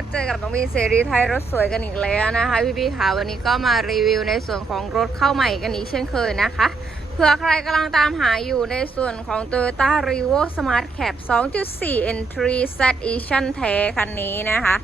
ก็เจอกับน้องมีนเสรีไทยรถสวยกันอีกแล้วนะคะพี่ๆค่ะวันนี้ก็มารีวิวในส่วนของรถเข้าใหม่กันอีกเช่นเคยนะคะเผื่อใครกำลังตามหาอยู่ในส่วนของ Toyota r e v o Smart Cap 2.4 Entry Z Edition แท้คันนี้นะคะ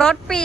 รถปี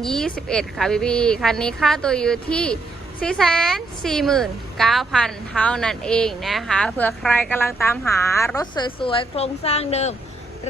2021 ค่ะพี่ๆคันนี้ค่าตัวอยู่ที่449,000 เท่านั้นเองนะคะเผื่อใครกำลังตามหารถสวยๆ โครงสร้างเดิม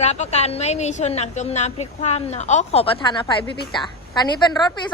รับประกันไม่มีชนหนักจมน้ำพลิกคว่ำนะอ้อขอประทานอภัยพี่พี่จ๋าคันนี้เป็นรถปี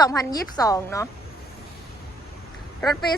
2022 เนาะรถปี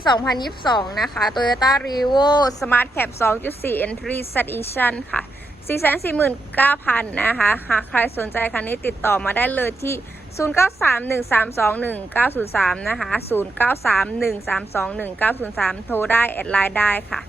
2022 นะคะ Toyota r e v o Smart Cap 2.4 Entry Z Edition ค่ะ 449,000 นะคะ หากใครสนใจคันนี้ติดต่อมาได้เลยที่ 0931321903 นะคะ 0931321903 โทรได้ แอดไลน์ได้ค่ะ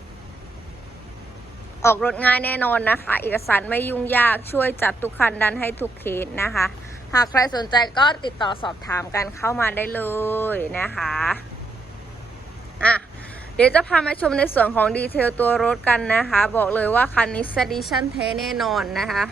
ออกรถง่ายแน่นอนนะคะ เอกสารไม่ยุ่งยากช่วยจัดทุกคันดันให้ทุกเคสนะคะ หากใครสนใจก็ติดต่อสอบถามกันเข้ามาได้เลยนะคะอะเดี๋ยวจะพามาชมในส่วนของดีเทลตัวรถกันนะคะ บอกเลยว่าคันนี้ s ดิชั่นแท้แน่นอนนะคะ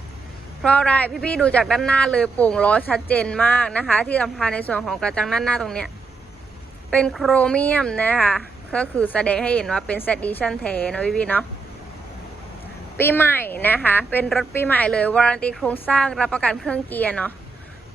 เพราะอะไรพี่ๆดูจากด้านหน้าเลยโป่งล้อชัดเจนมากนะคะ ที่สำคัญในส่วนของกระจังด้านหน้าตรงเนี้ยเป็นโครเมียมนะคะ ก็คือแสดงให้เห็นว่าเป็น s ดิชั่นแท้นะพี่ๆเนาะ ปีใหม่นะคะ เป็นรถปีใหม่เลยวารันตีโครงสร้างรับประกันเครื่องเกียร์เนาะ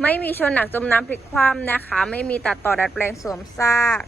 ไม่มีชนหนักจมน้ำพลิกคว่ำนะคะ ไม่มีตัดต่อดัดแปลงสวมซาก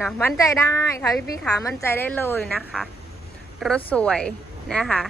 นะมั่นใจได้ค่ะพี่พี่ขามั่นใจได้เลยนะคะ รถสวยนะคะ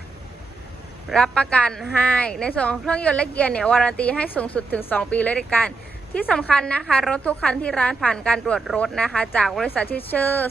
รับประกันให้ในส่วนของเครื่องยนต์และเกียร์เนี่ยวารันตีให้สูงสุดถึง 2 ปีเลยด้วยกัน ที่สำคัญนะคะ รถทุกคันที่ร้านผ่านการตรวจรถนะคะ จากบริษัททิเชอร์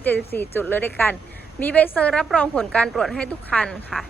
274 จุดเลยด้วยกัน มีใบเซอร์รับรองผลการตรวจให้ทุกคันค่ะ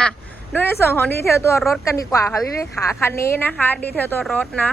อะดูในส่วนของดีเทลตัวรถกันดีกว่าค่ะพี่พี่ขาคันนี้นะคะดีเทลตัวรถนะ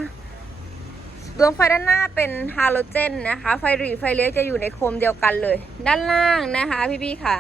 ดวงไฟด้านหน้าเป็นฮาโลเจนนะคะ ไฟหรีไฟเลี้ยวจะอยู่ในโคมเดียวกันเลย ด้านล่างนะคะ พี่พี่ค่ะ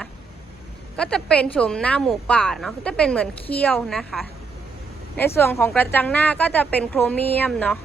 ก็จะเป็นโฉมหน้าหมูป่าเนาะก็จะเป็นเหมือนเขี้ยวนะคะ ในส่วนของกระจังหน้าก็จะเป็นโครเมียมเนาะ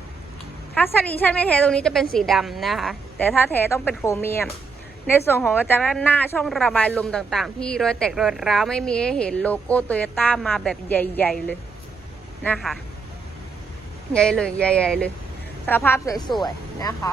ถ้าสดิชันไม่แท้ตรงนี้จะเป็นสีดำนะคะ แต่ถ้าแท้ต้องเป็นโครเมียม ในส่วนของกระจังด้านหน้าช่องระบายลมต่างๆ พี่รอยแตกรอยร้าวไม่มีให้เห็นโลโก้โตโยต้ามาแบบใหญ่ ๆ เลยนะคะ ใหญ่เลยใหญ่ๆเลย สภาพสวยๆนะคะ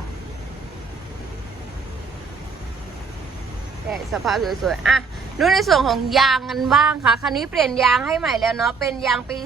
ใช่สภาพสวยๆ อะ ดูในส่วนของยางกันบ้างค่ะ คันนี้เปลี่ยนยางให้ใหม่แล้วเนาะ เป็นยางปี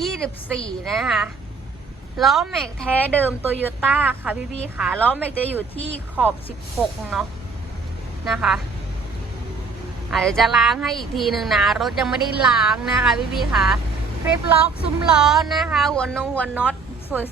2024 นะคะ ล้อแม็กแท้เดิมโตโยต้าค่ะพี่ๆค่ะ ล้อแม็กจะอยู่ที่ขอบ 16 เนาะ นะคะอาจจะจะล้างให้อีกทีหนึ่งนะ รถยังไม่ได้ล้างนะคะพี่ๆค่ะคลิปล็อกซุ้มล้อนะคะ หัวนงหัวน็อต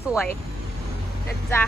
สวยๆนะจ๊ะ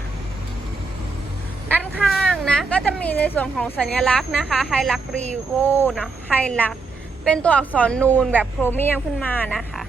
ด้านข้างนะ ก็จะมีในส่วนของสัญลักษณ์นะคะไฮลักรีโวนะไฮลักเป็นตัวอักษรนูนแบบโครเมียมขึ้นมานะคะ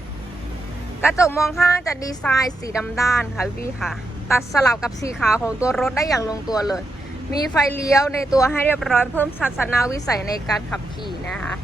กระจกมองข้างจะดีไซน์สีดำด้านค่ะพี่ค่ะ ตัดสลับกับสีขาวของตัวรถได้อย่างลงตัวเลย มีไฟเลี้ยวในตัวให้เรียบร้อยเพิ่มทัศนวิสัยในการขับขี่นะคะ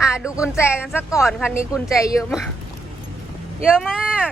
อ่าดูกุญแจกันซะก่อนคันนี้กุญแจเยอะมาก เยอะมาก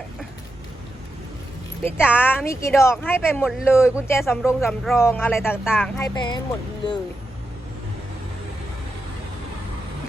พี่จ๋ามีกี่ดอกให้ไปหมดเลย กุญแจสำรองสำรองอะไรต่างๆ ให้ไปให้หมดเลย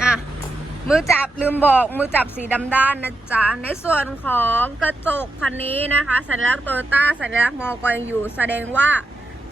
อะมือจับลืมบอกมือจับสีดำด้านนะจ๊ะ ในส่วนของกระจกคันนี้นะคะ สัญลักษณ์โตโยต้าสัญลักษณ์มอกยังอยู่ แสดงว่า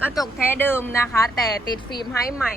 ระจกแท้เดิมนะคะ แต่ติดฟิล์มให้ใหม่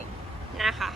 นะคะ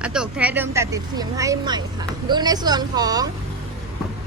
กระจกแท้เดิมแต่ติดฟิล์มให้ใหม่ค่ะ ดูในส่วนของ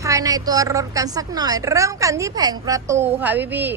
ภายในตัวรถกันสักหน่อย เริ่มกันที่แผงประตูค่ะพี่พี่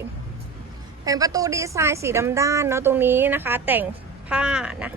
แผงประตูดีไซน์สีดำด้านเนาะตรงนี้นะคะ แต่งผ้านะ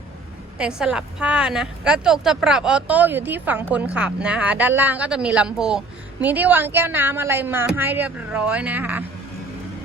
แต่งสลับผ้านะ กระจกจะปรับออโต้อยู่ที่ฝั่งคนขับนะคะ ด้านล่างก็จะมีลำโพง มีที่วางแก้วน้ำอะไรมาให้เรียบร้อยนะคะ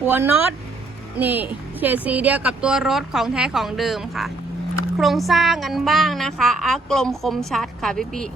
หัวน็อต นี่เฉดสีเดียวกับตัวรถของแท้ของเดิมค่ะ โครงสร้างกันบ้างนะคะอาร์กกลมคมชัดค่ะพี่พี่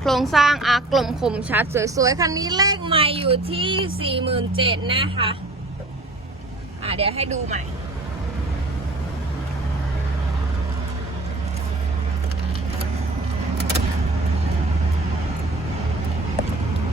โครงสร้างอาร์กกลมคมชัดสวยๆคันนี้เลขใหม่อยู่ที่ 47,000นะคะ อะเดี๋ยวให้ดูใหม่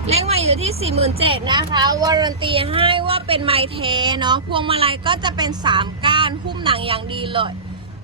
เลขใหม่อยู่ที่ 47,000นะคะวารันตีให้ว่าเป็นไม้เทเนาะพวงมาลัยก็จะเป็น 3 ก้านหุ้มหนังอย่างดีเลย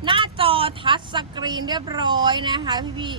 หน้าจอทัชสกรีนเรียบร้อยนะคะพี่พี่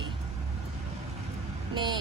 นี่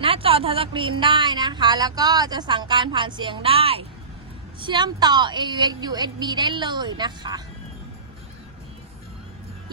หน้าจอทัชสกรีนได้นะคะ แล้วก็จะสั่งการผ่านเสียงได้ เชื่อมต่อ AUX USB ได้เลยนะคะ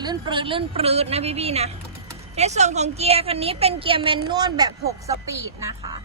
ลื่นปรืดลื่นปรืดนะพี่ๆนะในส่วนของเกียร์คันนี้เป็นเกียร์แมนนวลแบบ 6 สปีดนะคะ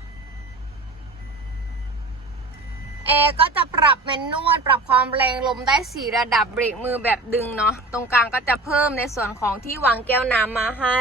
แอร์ก็จะปรับแมนนวลปรับความแรงลมได้ 4 ระดับเบรกมือแบบดึงเนาะตรงกลางก็จะเพิ่มในส่วนของที่วางแก้วน้ำมาให้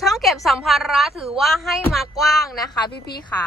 ช่องเก็บสัมภาระถือว่าให้มากว้างนะคะ พี่ๆค่ะ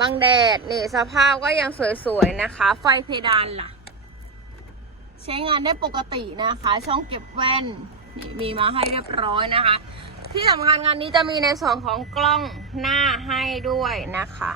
บังแดดนี่สภาพก็ยังสวยๆนะคะ ไฟเพดานล่ะ ใช้งานได้ปกตินะคะ ช่องเก็บแว่นนี่มีมาให้เรียบร้อยนะคะ ที่สำคัญงานนี้จะมีในส่วนของกล้องหน้าให้ด้วยนะคะ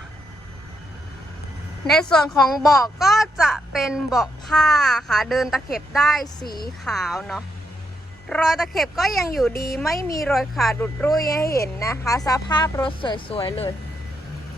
ในส่วนของเบาะก็จะเป็นเบาะผ้าค่ะ เดินตะเข็บได้สีขาวเนาะรอยตะเข็บก็ยังอยู่ดีไม่มีรอยขาดหลุดรุ่ยให้เห็นนะคะ สภาพรถสวยๆเลย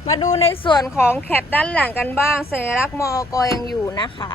มาดูในส่วนของแคปด้านหลังกันบ้างสัญลักษณ์มอกยังอยู่นะคะ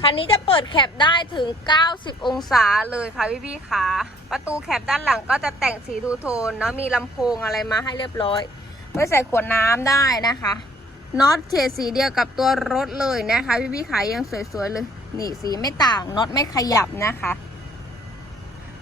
คันนี้จะเปิดแคปได้ถึง 90 องศาเลยค่ะพี่พี่ๆขาประตูแคปด้านหลังก็จะแต่งสีทูโทนเนาะมีลำโพงอะไรมาให้เรียบร้อยไว้ใส่ขวดน้ำได้นะคะ น็อตเฉดสีเดียวกับตัวรถเลยนะคะพี่พี่ๆขายยังสวยๆเลย นี่สีไม่ต่างน็อตไม่ขยับนะคะ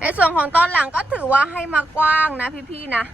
ในส่วนของตอนหลังก็ถือว่าให้มากว้างนะพี่พี่ๆนะ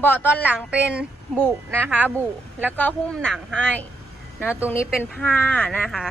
เบาะตอนหลังเป็นบุนะคะ บุแล้วก็หุ้มหนังให้นะตรงนี้เป็นผ้านะคะ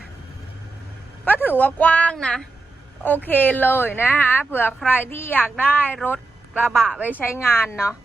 ก็ถือว่ากว้างนะ โอเคเลยนะคะ เผื่อใครที่อยากได้รถกระบะไว้ใช้งานเนาะ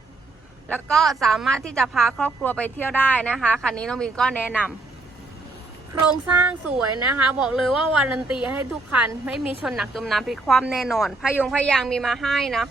แล้วก็สามารถที่จะพาครอบครัวไปเที่ยวได้นะคะคันนี้น้องมินก็แนะนำโครงสร้างสวยนะคะ บอกเลยว่าวารันตีให้ทุกคัน ไม่มีชนหนักจมน้ำพลิกคว่ำแน่นอนพยงพยางมีมาให้นะ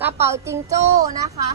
กระเป๋าจิงโจ้นะคะ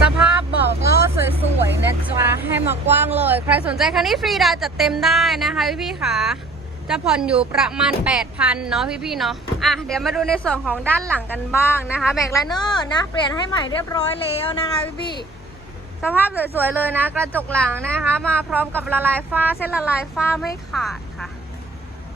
สภาพบอกก็สวยๆนะจ๊ะให้มากว้างเลย ใครสนใจคันนี้ฟรีดาวจัดเต็มได้นะคะพี่ๆค่ะ จะผ่อนอยู่ประมาณ 8,000เนาะพี่ๆเนาะอะเดี๋ยวมาดูในส่วนของด้านหลังกันบ้างนะคะแบกไลเนอร์นะเปลี่ยนให้ใหม่เรียบร้อยแล้วนะคะพี่ๆสภาพสวยๆเลยนะ กระจกหลังนะคะ มาพร้อมกับละลายฝ้าเส้นละลายฝ้าไม่ขาดค่ะ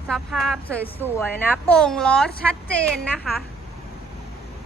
สภาพสวยๆนะ โป่งล้อชัดเจนนะคะ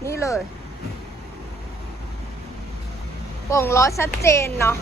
นี่เลย โป่งล้อชัดเจนเนาะ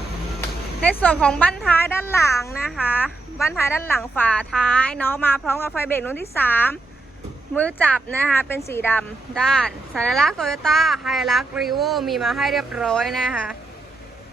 ในส่วนของบั้นท้ายด้านหลังนะคะ บั้นท้ายด้านหลังฝาท้ายเนาะมาพร้อมกับไฟเบรกรุ่นที่ 3 มือจับนะคะ เป็นสีดำด้าน สัญลักษณ์โตโยต้าไฮรักรีโวมีมาให้เรียบร้อยนะคะ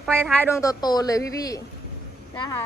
ไฟท้ายดวงโตๆเลยพี่ๆนะคะ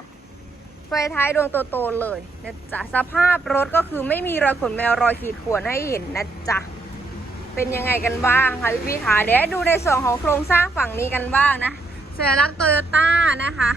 ไฟท้ายดวงโตๆเลยนะจ๊ะสภาพรถก็คือไม่มีรอยขนแมวรอยขีดข่วนให้เห็นนะจ๊ะเป็นยังไงกันบ้างคะพี่พี่ะเดี๋ยวดูในส่วนของโครงสร้างฝั่งนี้กันบ้างนะสัญลักษณ์โตโยต้านะคะ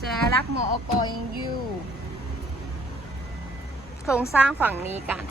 สัญลักษณ์มอกยังยูโครงสร้างฝั่งนี้กัน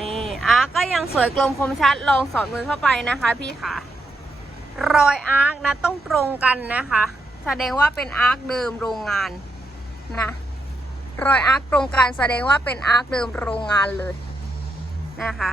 นี่อาร์ก็ยังสวยกลมคมชัดลองสอดมือเข้าไปนะคะพี่ค่ะ รอยอาร์คนะต้องตรงกันนะคะ แสดงว่าเป็นอาร์คเดิมโรงงานนะรอยอาร์คตรงกันแสดงว่าเป็นอาร์คเดิมโรงงานเลยนะคะ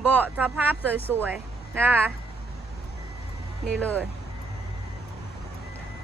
เบาะสภาพสวยๆนะคะนี่เลย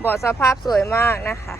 บาะสภาพสวยมากนะคะ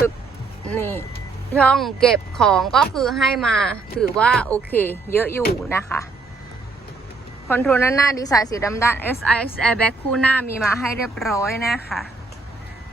ตึกนี่ช่องเก็บของก็คือให้มาถือว่าโอเค เยอะอยู่นะคะคอนโทรลด้านหน้าดีไซน์สีดำด้าน SIS Airbag คู่หน้ามีมาให้เรียบร้อยนะคะ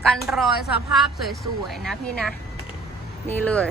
กันรอยสภาพสวยๆนะพี่นะ นี่เลย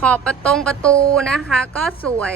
ขอบประตงประตูนะคะ ก็สวย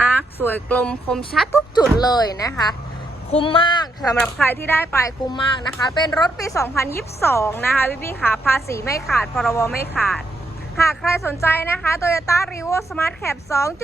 อาร์คสวยกลมคมชัดทุกจุดเลยนะคะ คุ้มมากสำหรับใครที่ได้ไปคุ้มมากนะคะ เป็นรถปี 2022 นะคะพี่พี่ขาภาษีไม่ขาดพรบไม่ขาด หากใครสนใจนะคะ Toyota r e v o Smart Cap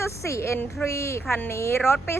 2.4 Entry คันนี้รถปี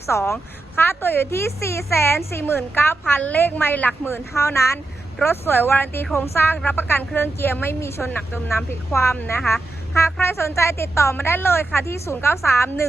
2022 ค่าตัวอยู่ที่ 449,000 เลขไม่หลักหมื่นเท่านั้น รถสวยวารันตีโครงสร้างรับประกันเครื่องเกียร์ไม่มีชนหนักจมน้ำพลิกคว่ำนะคะหากใครสนใจติดต่อมาได้เลยค่ะที่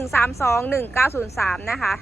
0931321903 นะคะ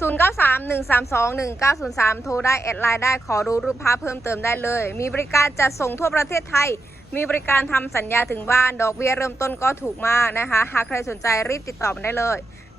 0931321903 โทรได้แอดไลน์ได้ขอดูรูปภาพเพิ่มเติมได้เลย มีบริการจัดส่งทั่วประเทศไทย มีบริการทำสัญญาถึงบ้าน ดอกเบี้ยเริ่มต้นก็ถูกมากนะคะ หากใครสนใจรีบติดต่อมาได้เลย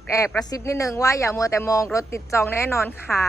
แอบกระซิบนิดนึงว่าอย่ามัวแต่มองรถติดจองแน่นอนค่ะ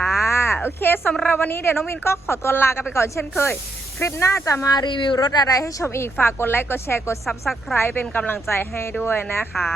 โอเคสำหรับวันนี้เดี๋ยวน้องวินก็ขอตัวลากันไปก่อนเช่นเคย คลิปหน้าจะมารีวิวรถอะไรให้ชมอีกฝากกดไลค์กดแชร์กด Subscribe เป็นกำลังใจให้ด้วยนะคะ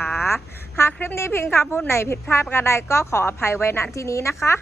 หากคลิปนี้พิงคำพูดไหนผิดพลาดประการใดก็ขออภัยไว้ณที่นี้นะคะ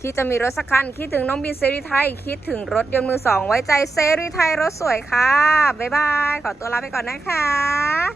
คิดจะมีรถสักคัน คิดถึงน้องบินเซรีไทย คิดถึงรถยนต์มือสอง ไว้ใจเซรีไทยรถสวยค่ะ บ๊ายบาย ขอตัวลาไปก่อนนะคะ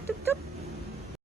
จุ๊บ